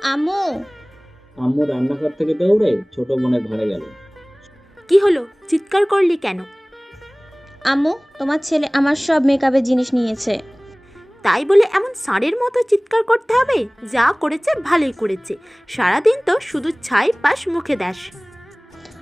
আম্মু। আম্মু রান্নাঘর থেকে দৌড়ে ছোট বোনের ঘরে গেল। কি হলো? চিৎকার করলি কেন? আম্মু তোমার ছেলে আমার সব মেকআপের জিনিস নিয়েছে। তাই বলে এমন ষাঁড়ের মতো চিৎকার করতে হবে? যা করেছে ভালোই করেছে। সারাদিন তো শুধু ছাই পাশ মুখে দাস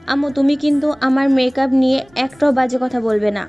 আম্মু তুমি কিন্তু আমার মেকআপ নিয়ে একটাও বাজে কথা বলবে না।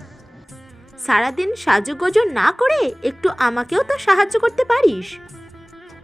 সারাদিন সাজুগুজু না করে একটু আমাকেও তো সাহায্য করতে পারিস।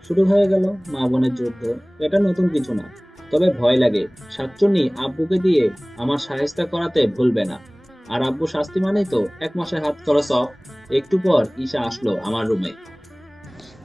শুরু হয়ে গেল মা বোনের যুদ্ধ। এটা নতুন কিছু না। তবে ভয় লাগে। সাতচন্নি আব্বুকে দিয়ে আমার সাহেস্তা করাতে ভুলবে না। আর আব্বু শাস্তি মানেই তো এক মাসের হাত খরচ অফ। একটু পর ঈশা আসলো আমার রুমে।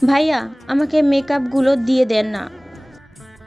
ভাইয়া আমাকে মেকআপগুলো দিয়ে দেন না।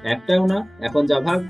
একটাও না? এখন যা ভাগ।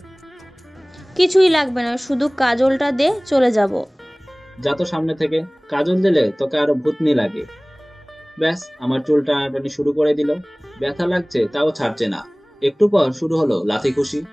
কিছুই লাগবে না শুধু কাজলটা দে চলে যাব। যা তো সামনে থেকে। কাজল দিলে তোকে আরও ভূতনি লাগে। ব্যাস আমার চুল টানাটানি শুরু করে দিল। ব্যথা লাগছে তাও ছাড়ছে না। একটু পর শুরু হলো লাথি খুশি।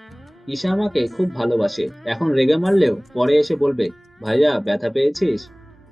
ঈশা আমাকে খুব ভালোবাসে। এখন রেগে মারলেও পরে এসে বলবে ভাইয়া ব্যথা পেয়েছিস?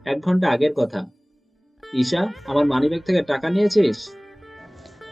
এক ঘণ্টা আগের কথা। ঈশা আমার মানিব্যাগ থেকে টাকা নিয়েছিস?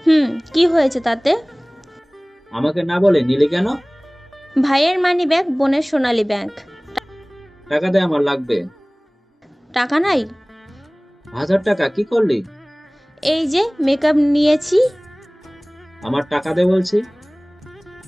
হুম কি হয়েছে তাতে? আমাকে না বলে নিলি কেন? ভাইয়ের মানি ব্যাগ বোনের সোনালী ব্যাংক। টাকা দে আমার লাগবে। টাকা নাই? হাজার টাকা কি করলি? এই যে মেকআপ নিয়েছি। আমার টাকা দে বলছি।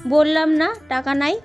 বললাম না টাকা নাই।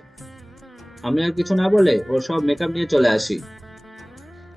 আমি আর কিছু না বলে ওর সব মেকআপ নিয়ে চলে আসি।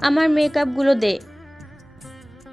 আমার মেকআপগুলো দে।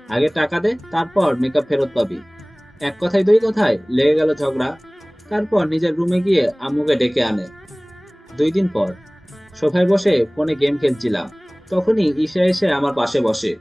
আগে টাকা দে তারপর মেকআপ ফেরত পাবি। এক কথায় দুই কথায় লেগে গেল ঝগড়া। তারপর নিজের রুমে গিয়ে আম্মুকে ডেকে আনে। দুই দিন পর সোফায় বসে ফোনে গেম খেলছিলাম। তখনই ঈশা এসে আমার পাশে বসে।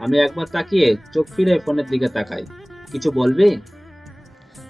আমি একবার তাকিয়ে চোখ ফিরে ফোনের দিকে তাকাই। কিছু বলবে?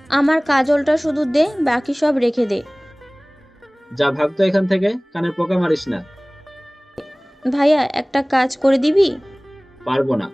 আমার কাজলটা শুধু দে বাকি সব রেখে দে। যা ভাগতো এখান থেকে কানের পোকা মারিস না। ভাইয়া একটা কাজ করে দিবি? পারব না।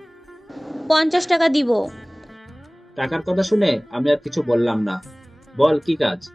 পঞ্চাশ টাকা দিব। টাকার কথা শুনে আমি আর কিছু বললাম না। বল কি কাজ?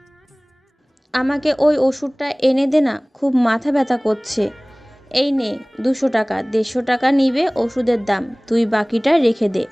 আমাকে ওই ওষুধটা এনে দে না খুব মাথা ব্যথা করছে। এই নে, দুশো টাকা, দেড়শো টাকা নিবে ওষুধের দাম, তুই বাকিটা রেখে দে।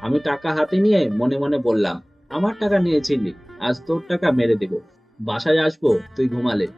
আমি টাকা হাতে নিয়ে মনে মনে বললাম, আমার টাকা নিয়েছিলি আজ তোর টাকা মেরে দেব। বাসায় আসব, তুই ঘুমালে।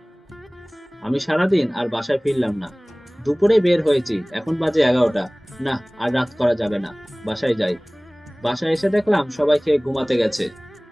আমি সারাদিন আর বাসায় ফিরলাম না। দুপুরে বের হয়েছি, এখন বাজে এগারোটা। না, আর রাত করা যাবে না, বাসায় যাই। বাসায় এসে দেখলাম সবাই খেয়ে ঘুমাতে গেছে।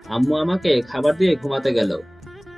আম্মু আমাকে খাবার দিয়ে ঘুমাতে গেল।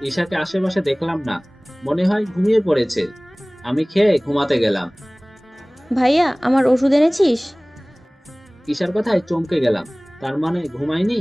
ঈশাকে আশেপাশে দেখলাম না, মনে হয় ঘুমিয়ে পড়েছে। আমি খেয়ে ঘুমাতে গেলাম। ভাইয়া আমার ওষুধ এনেছিস? ঈশার কথায় চমকে গেলাম। তার মানে ঘুমাইনি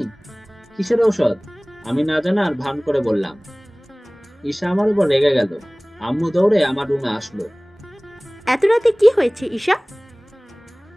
কিসের ঔষধ? আমি না জানার ভান করে বললাম। ঈশা আমার উপর রেগে গেল। আম্মু দৌড়ে আমার রুমে আসলো। এত রাতে কি হয়েছে ঈশা?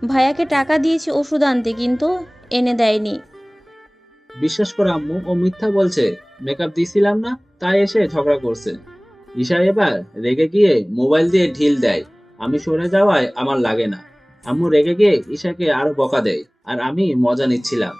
ভাইয়াকে টাকা দিয়েছি ওষুধ আনতে কিন্তু এনে দেয়নি। বিশ্বাস করে আম্মু ও মিথ্যা বলছে। মেকআপ দিছিলাম না তাই এসে ঝগড়া করছে। ঈশা এবার রেগে গিয়ে মোবাইল দিয়ে ঢিল দেয়। আমি সরে যাওয়ায় আমার লাগে না। আম্মু রেগে গিয়ে ঈশাকে আরও বকা দেয় আর আমি মজা নিচ্ছিলাম।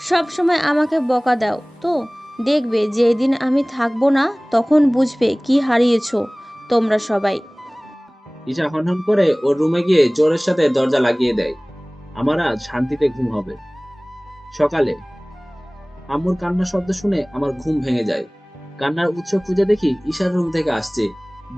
সব সময় আমাকে বকা দাও। তো দেখবে যেদিন আমি থাকব না তখন বুঝবে কি হারিয়েছো তোমরা সবাই। ঈশা হনহন করে ওর রুমে গিয়ে জোরের সাথে দরজা লাগিয়ে দেয়। আমার আজ শান্তিতে ঘুম হবে। সকালে আম্মুর কান্নার শব্দ শুনে আমার ঘুম ভেঙে যায়। কান্নার উৎস খুঁজে দেখি ঈশার রুম থেকে আসছে।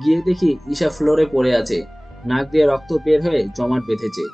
গিয়ে দেখি ঈশা ফ্লোরে পড়ে আছে। নাক দিয়ে রক্ত বের হয়ে জমাট বেঁধেছে।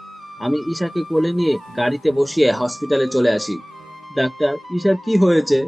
আমি ঈশাকে কোলে নিয়ে গাড়িতে বসিয়ে হসপিটালে চলে আসি। ডাক্তার ঈশার কি হয়েছে?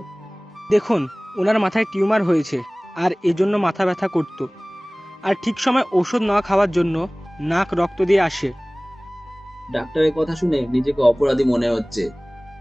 দেখুন ওনার মাথায় টিউমার হয়েছে আর এজন্য মাথা ব্যথা করত। আর ঠিক সময় ওষুধ না খাওয়ার জন্য নাক রক্ত দিয়ে আসে। ডাক্তারের কথা শুনে নিজেকে অপরাধী মনে হচ্ছে।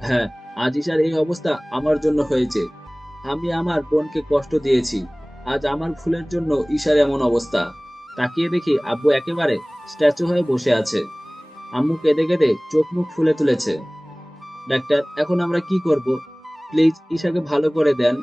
হ্যাঁ আজ ঈশার এই অবস্থা আমার জন্য হয়েছে। আমি আমার বোনকে কষ্ট দিয়েছি। আজ আমার ভুলের জন্য ঈশার এমন অবস্থা। তাকিয়ে দেখি আব্বু একেবারে স্ট্যাচু হয়ে বসে আছে। আম্মু কেঁদে কেঁদে চোখ মুখ ফুলে তুলেছে। ডাক্তার, এখন আমরা কি করব? প্লিজ ঈশাকে ভালো করে দেন।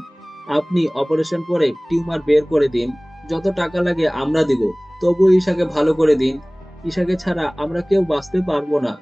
আপনি অপারেশন করে টিউমার বের করে দিন। যত টাকা লাগে আমরা দিব। তবু ঈশাকে ভালো করে দিন। ঈশাকে ছাড়া আমরা কেউ বাঁচতে পারব না।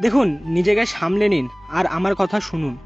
দেখুন, নিজেকে সামলে নিন আর আমার কথা শুনুন।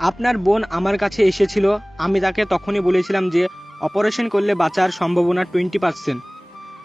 আপনার বোন আমার কাছে এসেছিল, আমি তাকে তখনই বলেছিলাম যে অপারেশন করলে বাঁচার সম্ভাবনা টোয়েন্টি পার্সেন্ট।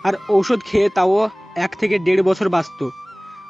আর ঔষধ খেয়ে তাও এক থেকে দেড় বছর বাঁচত।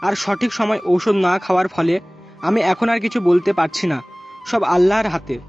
আর সঠিক সময় ঔষধ না খাওয়ার ফলে আমি এখন আর কিছু বলতে পারছি না, সব আল্লাহর হাতে।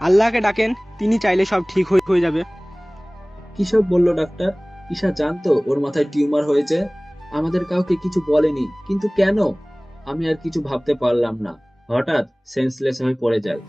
আল্লাহকে ডাকেন, তিনি চাইলে সব ঠিক হয়ে যাবে। কিসব বলল ডাক্তার? ঈশা জানতো ওর মাথায় টিউমার হয়েছে। আমাদের কাউকে কিছু বলেনি, কিন্তু কেন? আমি আর কিছু ভাবতে পারলাম না। হঠাৎ সেন্সলেস হয়ে পড়ে যায়।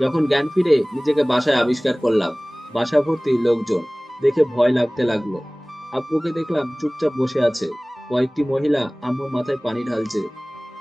যখন জ্ঞান ফিরে নিজেকে বাসায় আবিষ্কার করলাম, বাসা ভর্তি লোকজন দেখে ভয় লাগতে লাগল। আব্বুকে দেখলাম চুপচাপ বসে আছে। কয়েকটি মহিলা আম্মুর মাথায় পানি ঢালছে।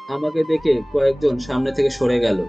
আমাকে দেখে কয়েকজন সামনে থেকে সরে গেল।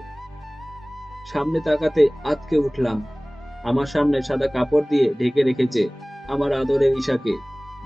সামনে তাকাতে আতকে উঠলাম। আমার সামনে সাদা কাপড় দিয়ে ঢেকে রেখেছে আমার আদরের ঈশাকে।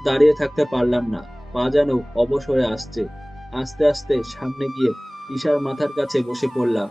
দাঁড়িয়ে থাকতে পারলাম না। পা যেন অবশ হয়ে আসছে। আস্তে আস্তে সামনে গিয়ে ঈশার মাথার কাছে বসে পড়লাম।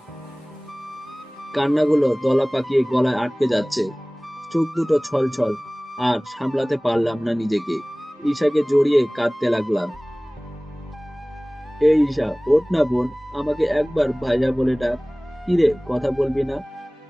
কান্নাগুলো দলা পাকিয়ে গলায় আটকে যাচ্ছে। চোখ দুটো ছল ছল আর সামলাতে পারলাম না নিজেকে। ঈশাকে জড়িয়ে কাঁদতে লাগলাম। এই ঈশা, ওঠ না বোন, আমাকে একবার ভাইয়া বলে ডাক। কিরে কথা বলবি না?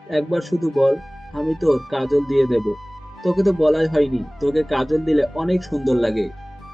একবার শুধু বল, আমি তো কাজল দিয়ে দেব। তোকে তো বলাই হয়নি, তোকে কাজল দিলে অনেক সুন্দর লাগে।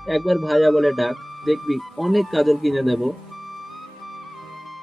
একবার ভাইয়া বলে ডাক, দেখবি অনেক কাজল কিনে দেব।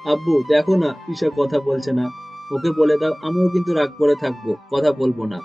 আব্বু, দেখো না, ঈশা কথা বলছে না। ওকে বলে দাও, আমিও কিন্তু রাগ করে থাকব, কথা বলব না।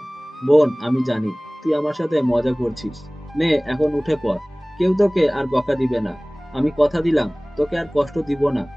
বোন, আমি জানি, তুই আমার সাথে মজা করছিস। নে, এখন উঠে পড়। কেউ তোকে আর বকা দিবে না। আমি কথা দিলাম, তোকে আর কষ্ট দিব না।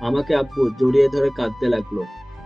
আমাকে আব্বু জড়িয়ে ধরে কাঁদতে লাগল।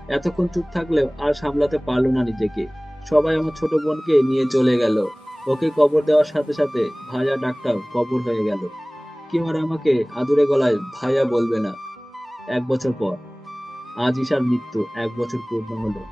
এতক্ষণ চুপ থাকলেও আর সামলাতে পারল না নিজেকে। সবাই আমার ছোট বোনকে নিয়ে চলে গেল। ওকে কবর দেওয়ার সাথে সাথে ভাইয়া ডাকটাও কবর হয়ে গেল। কেউ আর আমাকে আদুরে গলায় ভাইয়া বলবে না? এক বছর পর। আজ ঈশার মৃত্যু এক বছর পূর্ণ হলো।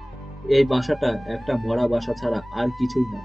এই বাসাটা একটা মরা বাসা ছাড়া আর কিছুই না।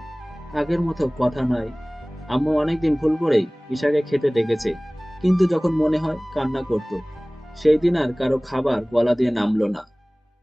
আগের মতো কথা নাই। আম্মু অনেকদিন ভুল করেই ঈশাকে খেতে ডেকেছে কিন্তু যখন মনে হয় কান্না করতো, সেই দিন আর কারও খাবার গলা দিয়ে নামলো না।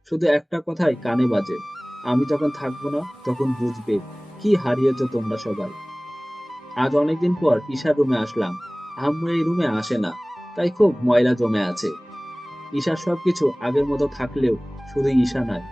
শুধু একটা কথাই কানে বাজে। আমি যখন থাকব না, তখন বুঝবে কি হারিয়েছ তোমরা সবাই। আজ অনেকদিন পর ঈশার রুমে আসলাম। আম্মু এই রুমে আসে না। তাই খুব ময়লা জমে আছে। ঈশার সবকিছু আগের মতো থাকলেও শুধু ঈশা নয়,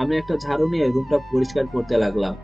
আমি একটা ঝাড়ু নিয়ে রুমটা পরিষ্কার করতে লাগলাম।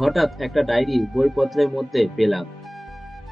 হঠাৎ একটা ডায়েরি বইপত্রের মধ্যে পেলাম।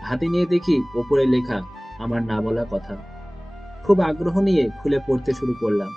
হাতে নিয়ে দেখি ওপরে লেখা আমার না বলা কথা। খুব আগ্রহ নিয়ে খুলে পড়তে শুরু করলাম।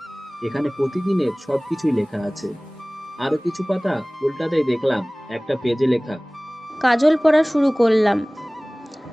এখানে প্রতিদিনের সবকিছুই লেখা আছে। আরও কিছু পাতা উল্টাতেই দেখলাম একটা পেজে লেখা, কাজল পরা শুরু করলাম।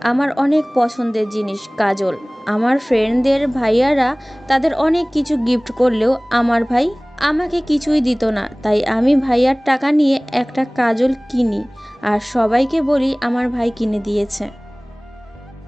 আমার অনেক পছন্দের জিনিস, কাজল। আমার ফ্রেন্ডদের ভাইয়ারা তাদের অনেক কিছু গিফট করলেও আমার ভাই আমাকে কিছুই দিত না। তাই আমি ভাইয়ার টাকা নিয়ে একটা কাজল কিনি আর সবাইকে বলি আমার ভাই কিনে দিয়েছে।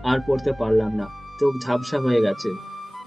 আর পড়তে পারলাম না। চোখ ঝাপসা হয়ে গেছে।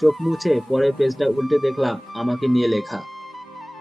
চোখ মুছে পরের পেজটা উল্টে দেখলাম আমাকে নিয়ে লেখা,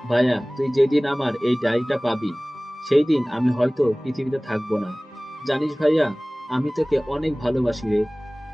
ভাইয়া, তুই যেদিন আমার এই ডায়েরিটা পাবি সেই দিন আমি হয়তো পৃথিবীতে থাকব না। জানিস ভাইয়া আমি তোকে অনেক ভালোবাসি রে।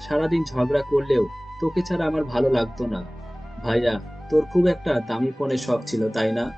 সারাদিন ঝগড়া করলেও তোকে ছাড়া আমার ভালো লাগতো না। ভাইয়া, তোর খুব একটা দামি ফোনের শখ ছিল, তাই না?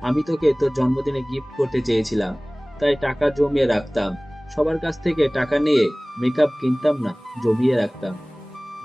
আমি তোকে তোর জন্মদিনে গিফট করতে চেয়েছিলাম, তাই টাকা জমিয়ে রাখতাম। সবার কাছ থেকে টাকা নিয়ে মেকআপ কিনতাম না, জমিয়ে রাখতাম।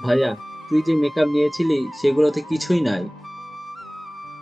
ভাইয়া, তুই যে মেকআপ নিয়েছিলি, সেগুলোতে কিছুই নাই।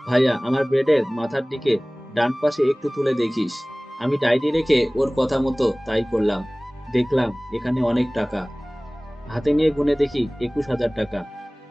ভাইয়া, আমার বেডের মাথার দিকে ডান পাশে একটু তুলে দেখিস। আমি ডায়েরি রেখে ওর কথা মতো তাই করলাম। দেখলাম এখানে অনেক টাকা। হাতে নিয়ে গুনে দেখি একুশ হাজার টাকা।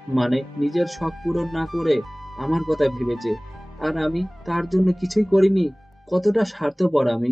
মানে নিজের শখ পূরণ না করে আমার কথা ভেবেছে, আর আমি তার জন্য কিছুই করিনি। কতটা স্বার্থপর আমি।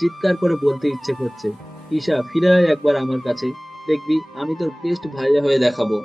চিৎকার করে বলতে ইচ্ছে করছে, ঈশা ফিরে আয় একবার আমার কাছে, দেখবি আমি তোর বেস্ট ভাইয়া হয়ে দেখাবো।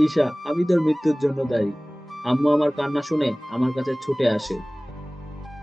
ঈশা, আমি তোর মৃত্যুর জন্য দায়ী। আম্মু আমার কান্না শুনে আমার কাছে ছুটে আসে।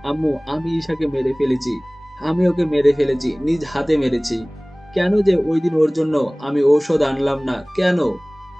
আম্মু, আমি ঈশাকে মেরে ফেলেছি। আমি ওকে মেরে ফেলেছি, নিজ হাতে মেরেছি। কেন যে ওই দিন ওর জন্য আমি ঔষধ আনলাম না, কেন?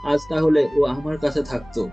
আজ তাহলে ও আমার কাছে থাকতো।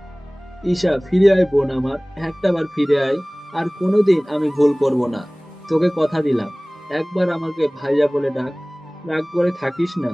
ঈশা, ফিরে আয় বোন আমার একটা বার ফিরে আয়, আর কোনোদিন আমি ভুল করব না। তোকে কথা দিলাম, একবার আমাকে ভাইয়া বলে ডাক, রাগ করে থাকিস না।